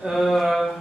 Э,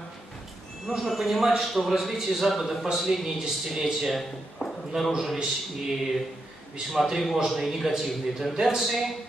нужно понимать, что в развитии Запада в последние десятилетия обнаружились и весьма тревожные негативные тенденции.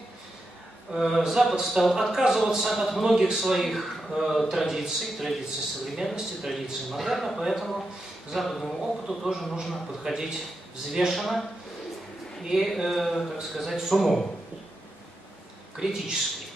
Э, Запад стал отказываться от многих своих э, традиций, традиций современности, традиций модерна, поэтому западному опыту тоже нужно подходить взвешенно и, так сказать, с умом, критически,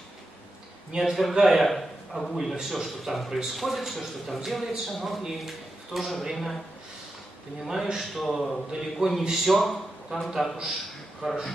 не отвергая огульно все, что там происходит, все, что там делается, но и в то же время понимая, что далеко не все там так уж хорошо.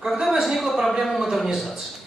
Когда возникла проблема модернизации?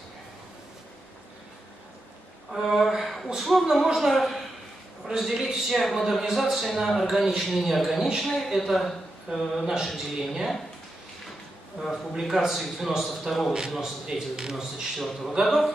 Э, условно можно разделить все модернизации на органичные и неорганичные. Это э, наше деление в публикации 92, 93, 94 годов.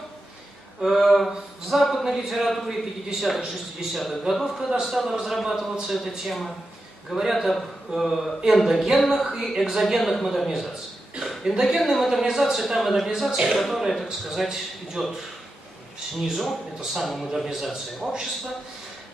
Э, в западной литературе 50-х, 60-х годов, когда стала разрабатываться эта тема, говорят об э, эндогенных и экзогенных модернизациях. Эндогенная модернизация – та модернизация, которая, так сказать, идет снизу, это самомодернизация общества,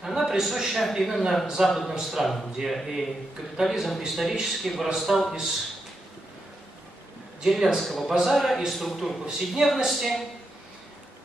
она присуща именно западным странам, где и капитализм исторически вырастал из деревенского базара, из структур повседневности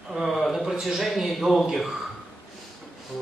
э, на протяжении долгих э,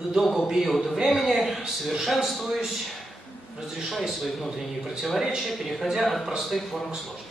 долгого периода времени, совершенствуясь, разрешая свои внутренние противоречия, переходя от простых форм к сложным.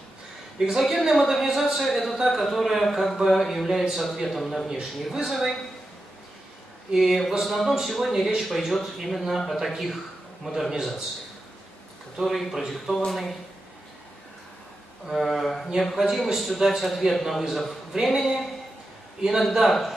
Экзогенная модернизация – это та, которая как бы является ответом на внешние вызовы. И в основном сегодня речь пойдет именно о таких модернизациях, которые продиктованы э, необходимостью дать ответ на вызов времени, иногда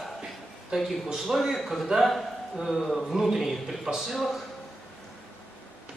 в таких условиях, когда э, внутренних предпосылок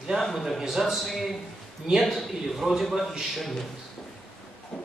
для модернизации нет или вроде бы еще нет.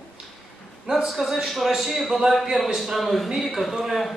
Надо сказать, что Россия была первой страной в мире, которая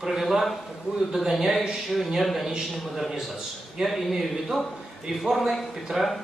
провела такую догоняющую неорганичную модернизацию. Я имею в виду реформы Петра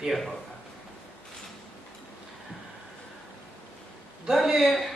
I. Далее,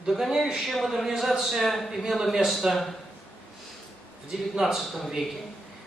догоняющая модернизация имела место в XIX веке.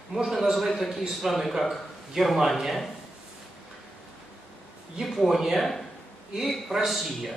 Можно назвать такие страны, как Германия, Япония, и Россия.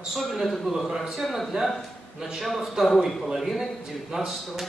Особенно это было характерно для начала второй половины XIX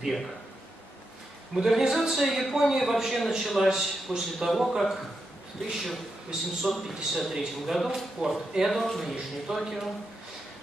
века. Модернизация Японии вообще началась после того, как в 1853 году в порт Эдо, нынешний Токио,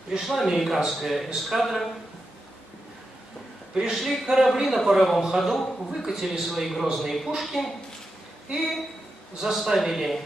пришла американская эскадра, пришли корабли на паровом ходу, выкатили свои грозные пушки и заставили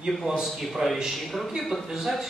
японские правящие круги подписать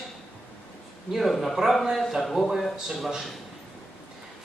неравноправное торговое соглашение.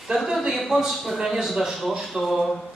Тогда до японцев наконец дошло, что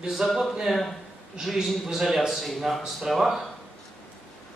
беззаботная жизнь в изоляции на островах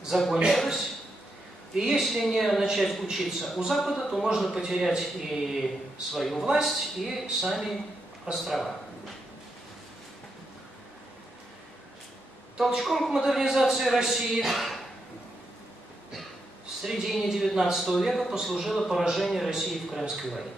закончилась, и если не начать учиться у Запада, то можно потерять и свою власть, и сами острова. Толчком к модернизации России середине XIX века послужило поражение России в Крымской войне.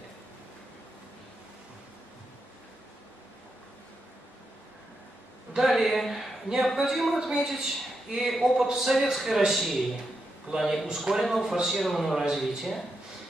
Далее, необходимо отметить и опыт советской России в плане ускоренного, форсированного развития.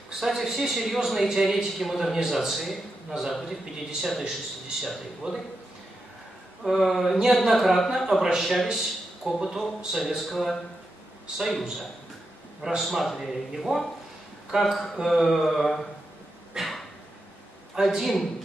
Кстати, все серьезные теоретики модернизации на Западе в 50-е и 60-е годы э, неоднократно обращались к опыту Советского Союза рассматривая его как э, один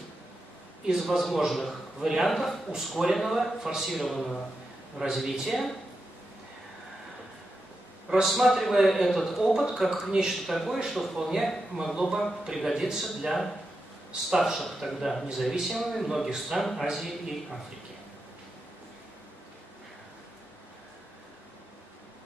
из возможных вариантов ускоренного, форсированного развития, рассматривая этот опыт как нечто такое, что вполне могло бы пригодиться для ставших тогда независимыми многих стран Азии и Африки.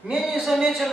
Менее заметен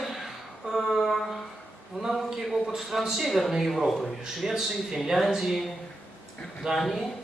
в науке опыт стран Северной Европы, Швеции, Финляндии, Дании,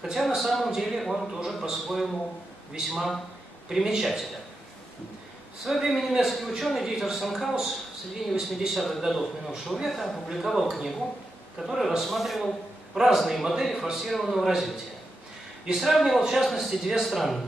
хотя на самом деле он тоже по-своему весьма примечателен. В свое время немецкий ученый Дитер Санкаус в середине 80-х годов минувшего века опубликовал книгу, которая рассматривал разные модели форсированного развития. И сравнивал, в частности, две страны.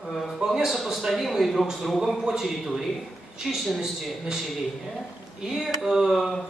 Э, вполне сопоставимые друг с другом по территории, численности населения и э,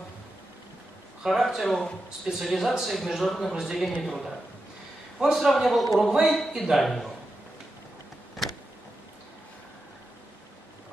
характеру специализации в международном разделении труда. Он сравнивал Уругвай и Данию.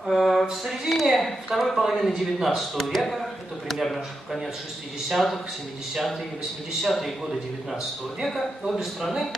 Э, в середине второй половины XIX века, это примерно конец 60-х, 70-е, 80-е годы XIX века, обе страны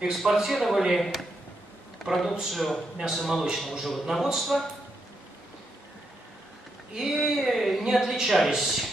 экспортировали продукцию мясомолочного животноводства и не отличались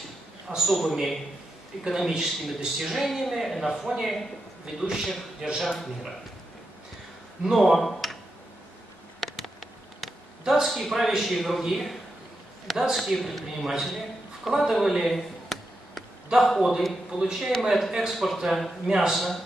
особыми экономическими достижениями на фоне ведущих держав мира. Но Датские правящие круги, датские предприниматели вкладывали доходы, получаемые от экспорта мяса,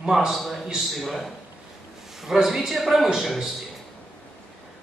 масла и сыра, в развитие промышленности,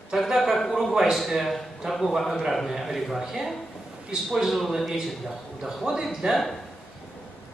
тогда как уругвайская торгово-аграрная олигархия использовала эти доходы для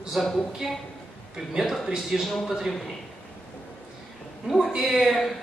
закупки предметов престижного потребления. Ну и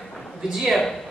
где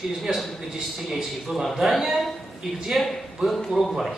через несколько десятилетий была Дания и где был Уругвай.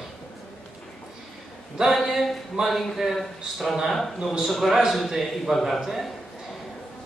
Дания – маленькая страна, но высокоразвитая и богатая.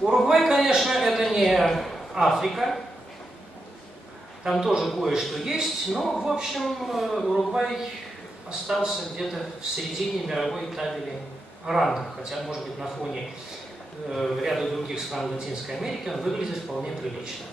Уругвай, конечно, это не Африка, там тоже кое-что есть, но, в общем, Уругвай остался где-то в середине мировой табели рангов, хотя, может быть, на фоне э, ряда других стран Латинской Америки он выглядит вполне прилично.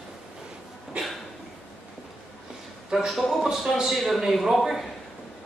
Так что опыт стран Северной Европы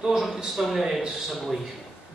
тоже представляет собой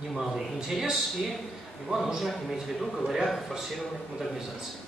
немалый интерес, и его нужно иметь в виду, говоря о форсированной модернизации.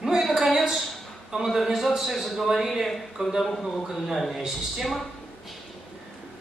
Ну и, наконец, о модернизации заговорили, когда рухнула колониальная система,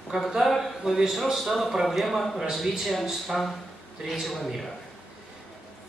когда во весь рост стала проблема развития стран третьего мира.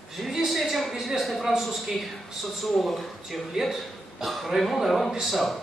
В связи с этим известный французский социолог тех лет Раймон Арон писал,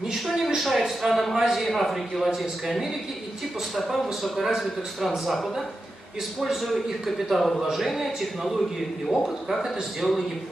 Ничто не мешает странам Азии, Африки и Латинской Америки идти по стопам высокоразвитых стран Запада, используя их капиталовложения, технологии и опыт, как это сделала Япония.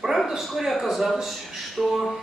Правда, вскоре оказалось, что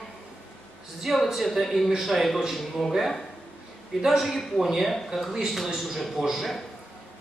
сделать это им мешает очень многое, и даже Япония, как выяснилось уже позже,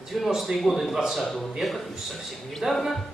в 90-е годы 20 -го века, то есть совсем недавно,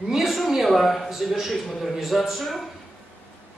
не сумела завершить модернизацию,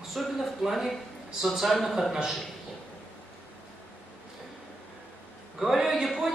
особенно в плане социальных отношений.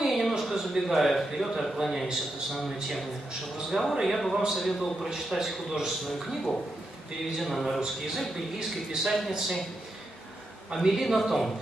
Японии, немножко забегая вперед и отклоняясь от основной темы нашего разговора, я бы вам советовал прочитать художественную книгу, переведена на русский язык, бельгийской писательницы Амелина Томб.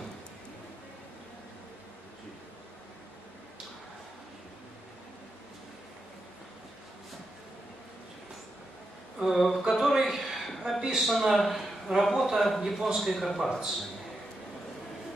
Э, в которой описана работа японской корпорации.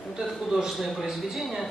Вот это художественное произведение,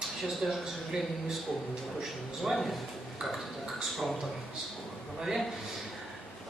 сейчас даже, к сожалению, не вспомню точное название, как-то так экспромтом в голове,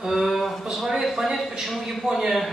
э, позволяет понять, почему Япония,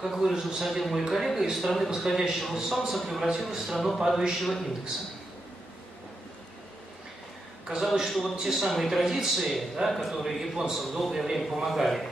как выразился один мой коллега, из страны восходящего солнца превратилась в страну падающего индекса. Казалось, что вот те самые традиции, да, которые японцам долгое время помогали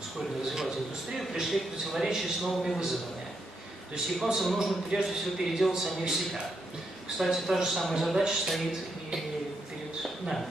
ускоренно развивать индустрию, пришли в противоречие с новыми вызовами. То есть японцам нужно прежде всего переделать самих себя. Кстати, та же самая задача стоит и перед нами.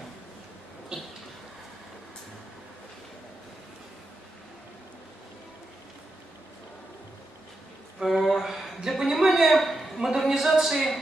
Э, для понимания модернизации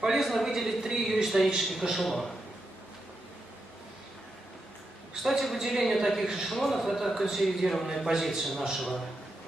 полезно выделить три ее исторических эшелона. Кстати, выделение таких эшелонов – это консолидированная позиция нашего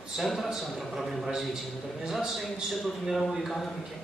центра, Центра проблем развития и модернизации Института мировой экономики.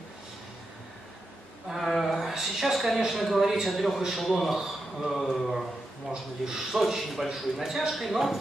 А, сейчас, конечно, говорить о трех эшелонах э, можно лишь с очень большой натяжкой, но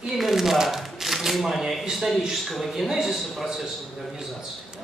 именно для понимания исторического генезиса процесса модернизации, да,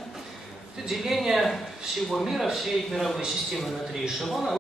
это деление всего мира, всей мировой системы на три эшелона,